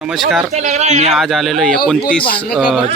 नमस्कार. मी आज आलेलो एकोणतीस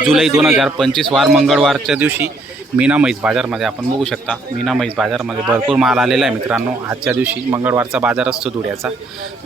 जुलै दोन हजार पंचवीस वार मंगळवारच्या दिवशी मीना म्हैस बाजारमध्ये. आपण बघू शकता मीना म्हैस बाजारमध्ये भरपूर माल आलेला आहे मित्रांनो. आजच्या दिवशी मंगळवारचा बाजार असतो धुळ्याचा.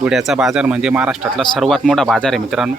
धुळ्याचा बाजार म्हणजे महाराष्ट्रातला सर्वात मोठा बाजार आहे मित्रांनो.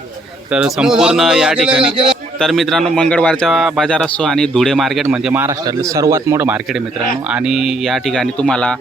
तर संपूर्ण या ठिकाणी तर मित्रांनो मंगळवारचा बाजार असतो आणि धुळे मार्केट म्हणजे महाराष्ट्रातलं सर्वात मोठं मार्केट आहे मित्रांनो. आणि या ठिकाणी तुम्हाला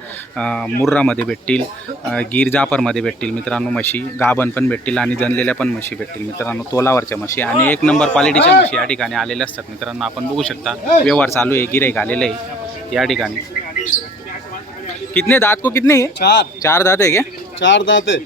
मुर्रामध्ये भेटतील अ, गिर जाफरमध्ये भेटतील मित्रांनो म्हशी गाभण पण भेटतील आणि जनलेल्या पण म्हशी भेटतील मित्रांनो तोलावरच्या म्हशी. आणि एक नंबर क्वालिटीच्या म्हशी या ठिकाणी आलेल्या असतात मित्रांनो. आपण बघू शकता व्यवहार चालू आहे गिराईक आलेले आहे या ठिकाणी. कितने दांत को कितने है? चार. चार दांत है क्या? चार दांते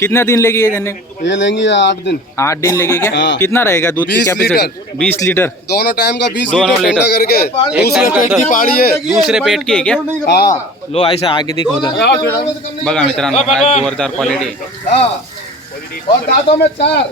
कितना दिन लेगी ये जन्ने ये लेंगे आठ दिन। आठ दिन लेगी क्या हाँ। कितना रहेगा दूध की 20 कैपेसिटी बीस लीटर। दोनों टाइम का बीस दोनों लीटर। करके एक दूसरे पेट का। पाड़ी है। दूसरे पेट की है क्या? हाँ। लो ऐसे आगे दिखो बघा मित्रांनो जोरदार क्वालिटी हाँ। और दांतों में चार।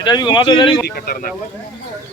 इधर भी घुमा दो इधर भी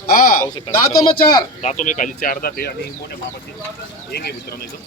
हाँ दांतों में चार। दातों में खाली चार दात आणि मोठ्या मापाचे एक आहे मित्रांनो इथं.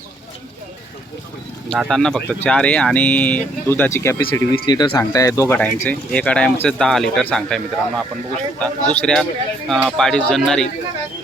दातांना फक्त चार आहे आणि दुधाची कॅपॅसिटी वीस लिटर सांगताय दोघं टाईमचे एका टाईमचे दहा लिटर सांगताय मित्रांनो. आपण बघू शकता दुसऱ्या अं, पाडीत जणणारी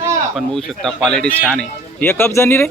आपण बघू शकता क्वालिटी छान आहे. हे कब जणी रे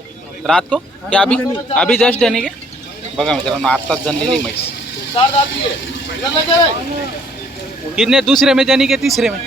रात को? क्या अभी अभी जस्ट जणी के बघा मित्रांनो आत्ताच जणलेली म्हैस. कितने दुसरे में जणी के तिसरे में?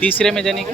तिसरे में जणी के।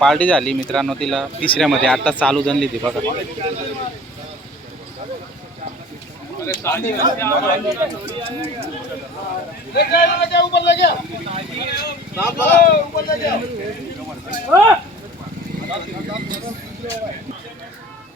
पार्टी झाली मित्रांनो तिला. तिसऱ्यामध्ये आता चालू जनली ती बघा.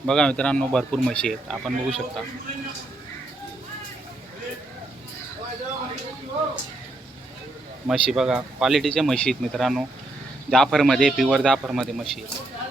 बघा मित्रांनो भरपूर म्हशी आहेत. आपण बघू शकता. म्हशी बघा क्वालिटीच्या म्हशी आहेत मित्रांनो. जाफरमध्ये प्युअर जाफरमध्ये म्हशी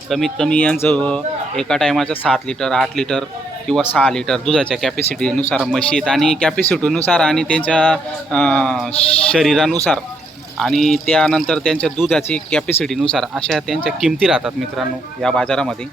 कमीत कमी यांचं एका टायमाचं सात लिटर आठ लिटर किंवा सहा लिटर दुधाच्या कॅपॅसिटीनुसार म्हशी आहेत. आणि कॅपॅसिटीनुसार आणि त्यांच्या शरीरानुसार आणि त्यानंतर त्यांच्या दुधाची कॅपॅसिटीनुसार अशा त्यांच्या किमती राहतात मित्रांनो या बाजारामध्ये.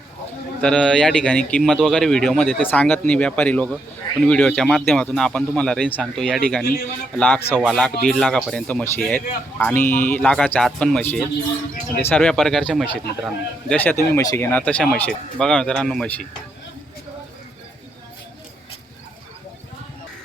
तर या ठिकाणी किंमत वगैरे व्हिडिओमध्ये ते सांगत नाही व्यापारी लोक. पण व्हिडिओच्या माध्यमातून आपण तुम्हाला रेंज सांगतो या ठिकाणी लाख सव्वा लाख दीड लाखापर्यंत म्हशी आहेत आणि लाखाच्या आत पण म्हशी आहेत. म्हणजे सर्व प्रकारच्या म्हशी आहेत मित्रांनो. जशा तुम्ही म्हशी घेणार तशा म्हशी आहेत. बघा मित्रांनो म्हशी.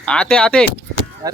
आते आते. हां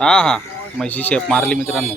हा हा. म्हशी शेप मारली मित्रांनो.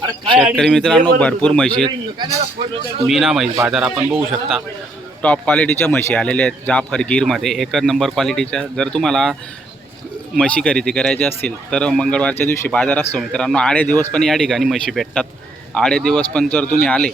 शेतकरी मित्रांनो भरपूर म्हशी आहेत. मीना म्हैस बाजार आपण बघू शकता. टॉप क्वालिटीच्या म्हशी आलेल्या आहेत जाफर गिरमध्ये. एकच नंबर क्वालिटीच्या जर तुम्हाला म्हशी खरेदी करायची असतील तर मंगळवारच्या दिवशी बाजार असतो मित्रांनो. आडे दिवस पण या ठिकाणी म्हशी भेटतात. आडे दिवस पण जर तुम्ही आले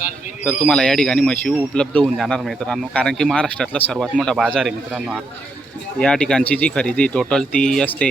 तर तुम्हाला या ठिकाणी म्हशी उपलब्ध होऊन जाणार मित्रांनो. कारण की महाराष्ट्रातला सर्वात मोठा बाजार आहे मित्रांनो या ठिकाणची जी खरेदी टोटल ती असते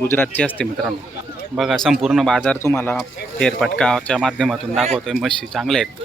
गुजरातची असते मित्रांनो. बघा संपूर्ण बाजार तुम्हाला फेरफटकाच्या माध्यमातून दाखवतोय. म्हशी चांगल्या आहेत.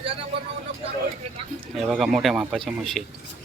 हे बघा मोठ्या मापाच्या म्हशी आहेत.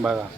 बघा.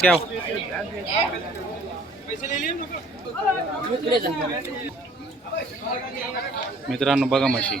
क्या हो? मित्रांनो बघा म्हशी.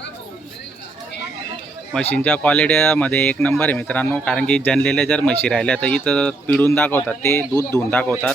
म्हशींच्या क्वालिटीमध्ये एक नंबर आहे मित्रांनो कारण की जनलेल्या जर म्हशी राहिल्या तर इथं पिळून दाखवतात ते दूध धुवून दाखवतात.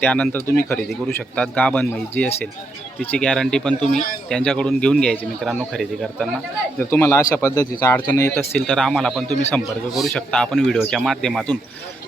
त्यानंतर तुम्ही खरेदी करू शकतात. गाभण म्हैस जी असेल तिची गॅरंटी पण तुम्ही त्यांच्याकडून घेऊन घ्यायची मित्रांनो खरेदी करताना. जर तुम्हाला अशा पद्धतीचा अडचण येत असतील तर आम्हाला पण तुम्ही संपर्क करू शकता. आपण व्हिडिओच्या माध्यमातून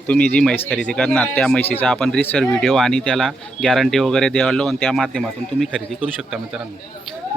तुम्ही जी म्हैस खरेदी करणार त्या म्हैशीचा आपण रिसर व्हिडिओ आणि त्याला गॅरंटी वगैरे द्यावलो आणि त्या माध्यमातून तुम्ही खरेदी करू शकता मित्रांनो.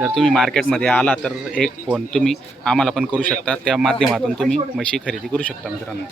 जर तुम्ही मार्केटमध्ये आला तर एक फोन तुम्ही आम्हाला पण करू शकता त्या माध्यमातून तुम्ही म्हशी खरेदी करू शकता मित्रांनो.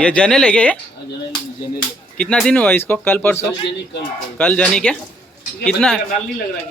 ये जनेल है क्या ये? कितना दिन हुआ इसको? कल परसों? कल जनी क्या? कितना?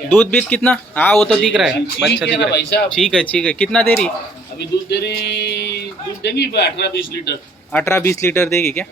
दूध बीत कितना? हाँ वो तो दिख रहा है। बच्चा दिख रहा है। ठीक है ठीक है। कितना दे रही अभी दूध दे रही दूध देंगी अठारह बीस लीटर। अठारह बीस लीटर देगी क्या?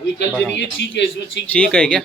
अभी कल दे रही है ठीक है इसमें ठीक चीक है क्या?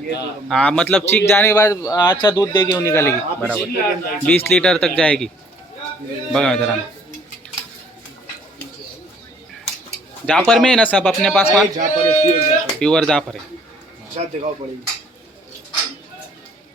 हाँ। मतलब चीक जाने के बाद अच्छा दूध देगी वो निकालेगी। बराबर। बीस लीटर तक जाएगी। बघा मित्रांनो जाफ़र में है ना सब अपने पास माल? प्युअर जाफ़र। आहे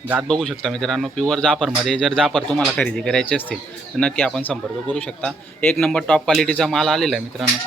जात बघू शकता मित्रांनो. प्युअर जापरमध्ये जर जापर तुम्हाला खरेदी करायची असतील तर नक्की आपण संपर्क करू शकता. एक नंबर टॉप क्वालिटीचा माल आलेला आहे मित्रांनो.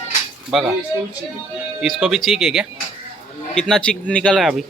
बघा. इसको भी चीक है क्या? कितना चीक निकल है अभी?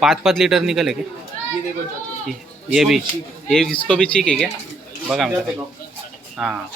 पाच पाच लिटर निकले क्या? ये- ये भी. ये इसको भी चीक है क्या? बघा मित्रांनो. हां.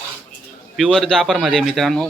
प्युअर जापरमध्ये मित्रांनो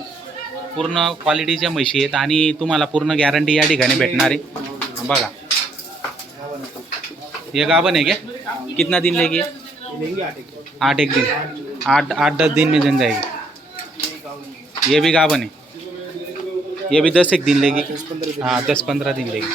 पूर्ण क्वालिटीच्या म्हशी आहेत आणि तुम्हाला पूर्ण गॅरंटी या ठिकाणी भेटणार आहे. बघा. ये गाबन है क्या? कितना दिन लेगी आठ एक दिन। आठ आठ, दस दिन में जन जाएगी। ये भी गाबन है ये भी दस एक दिन लेगी। हाँ दस पंद्रह दिन लेगी।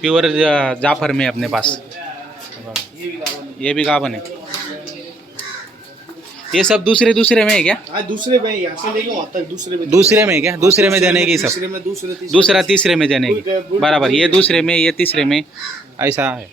प्योर जाफ़र में अपने पास। ये भी गाबन है ये सब दूसरे दूसरे में है क्या? आज दूसरे में यहाँ से लेके वहाँ तक दूसरे में दूसरे में क्या? दूसरे में देने की सब? दूसरे में दूसरे तीसरे में। देने की। बराबर ये दूसरे में ये तीसरे में ऐसा है।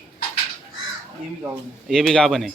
ये भी गाभन आहे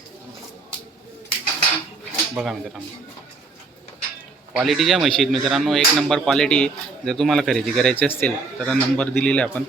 बघा मित्रांनो। क्वालिटीच्या म्हशी आहेत मित्रांनो एक नंबर क्वालिटी जर तुम्हाला खरेदी करायची असतील तर नंबर दिलेला आपण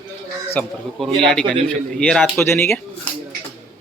संपर्क करून या ठिकाणी येऊ शकतो. ये रात को जाने क्या?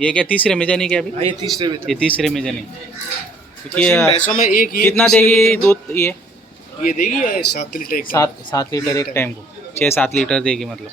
ये क्या तीसरे में जाने क्या अभी? हाँ, ये तीसरे में ये तीसरे में जाने भैंसों में एक ये कितना तीसरे में देगी? दूध ये? था। ये देगी ये सात लीटर एक सात सात लिटर एक टाइम को। छः सात लिटर देगी मतलब।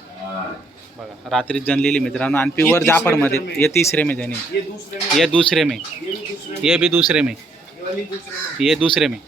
बघा रात्रीच जनलेली मित्रांनो आणि प्युअर तिसरे जाफरमध्ये में ये तीसरे में जाने। ये दूसरे में ये दूसरे में। ये भी दूसरे में। ये भी दूसरे में। ये वाली दूसरे में ये दूसरे में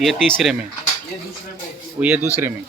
ये तीसरे में। ये दूसरे में ये भी दूसरे में।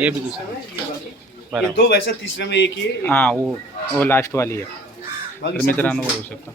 ये भी दूसरे में। ये बराबर। दो वैसे तीसरे में एक ये एक हां वो वो लास्ट वाली आहे बाकी तर मित्रांनो बघू शकता.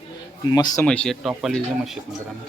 मस्त म्हशी आहेत टॉप क्वालिटीच्या म्हशी आहेत मित्रांनो।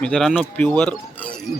मित्रांनो प्युअर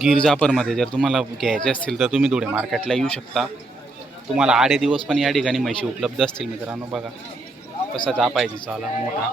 गिर जाफरमध्ये जर तुम्हाला घ्यायचे असतील तर तुम्ही धुळे मार्केटला येऊ शकता. तुम्हाला आडे दिवस पण या ठिकाणी म्हशी उपलब्ध असतील मित्रांनो बघा. कसा जाप आहे तिचा आला मोठा.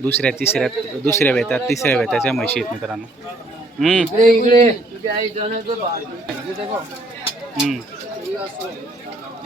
दुसऱ्या तिसऱ्या दुसऱ्या वेत्यात तिसऱ्या वेत्याच्या म्हशी आहेत मित्रांनो.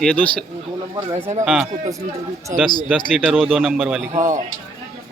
ये दुसरे दो नंबर वैसे ना हाँ। दस लीटर दूध दस दस लीटर वो दो नंबर वाली हाँ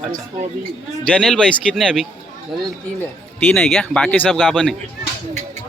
अच्छा। जनेल भाई कितने अभी? तीन है। तीन है क्या? बाकी सब गाभन है?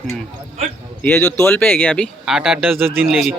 हम्म। ये जो तोल पे है क्या अभी? आठ आठ दस दस दिन लेगी।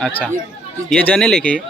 अच्छा। ये जने लेके ये?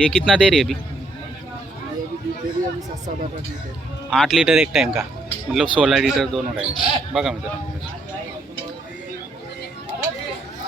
ये कितना दे रही है अभी? है आठ लीटर एक टाइम का। मतलब सोलह लीटर दोनों टाइम। बघा मित्रांनो।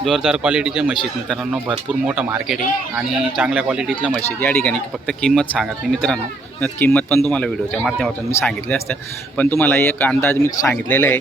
जोरदार क्वालिटीच्या म्हशीत मित्रांनो भरपूर मोठं मार्केट आहे आणि चांगल्या क्वालिटीतल्या म्हशीत या ठिकाणी फक्त किंमत सांगत नाही मित्रांनो. न किंमत पण तुम्हाला व्हिडिओच्या माध्यमातून मी सांगितले असतं. पण तुम्हाला एक अंदाज मी सांगितलेला आहे.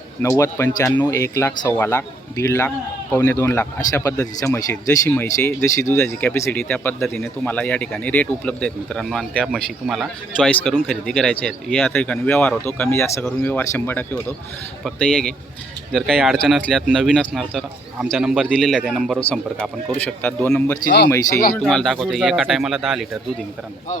नव्वद पंच्याण्णव एक लाख सव्वा लाख दीड लाख पावणे दोन लाख अशा पद्धतीच्या म्हशी आहेत. जशी म्हशी जशी दुधाची कॅपॅसिटी त्या पद्धतीने तुम्हाला या ठिकाणी रेट उपलब्ध आहेत मित्रांनो आणि त्या म्हशी तुम्हाला चॉईस करून खरेदी करायच्या आहेत. या ठिकाणी व्यवहार होतो कमी जास्त करून व्यवहार शंभर टक्के होतो. फक्त एक आहे जर काही अडचण असल्यात नवीन असणार तर आमचा नंबर दिलेला आहे त्या नंबरवर संपर्क आपण करू शकता दोन नंबरची जी म्हशी आहे तुम्हाला दाखवते. एका टायमाला दहा लिटर दूध आहे मित्रांनो.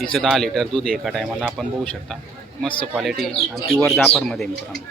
तिचं दहा लिटर दूध एका टायमाला. आपण बघू शकता. मस्त क्वालिटी आणि प्युअर जाफरमध्ये मित्रांनो.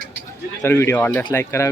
तर व्हिडिओ आवडल्यास लाईक करा.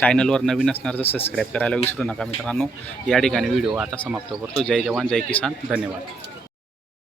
चॅनलवर नवीन असणार तर सबस्क्राईब करायला विसरू नका मित्रांनो. या ठिकाणी व्हिडिओ आता समाप्त करतो. जय जवान जय किसान. धन्यवाद.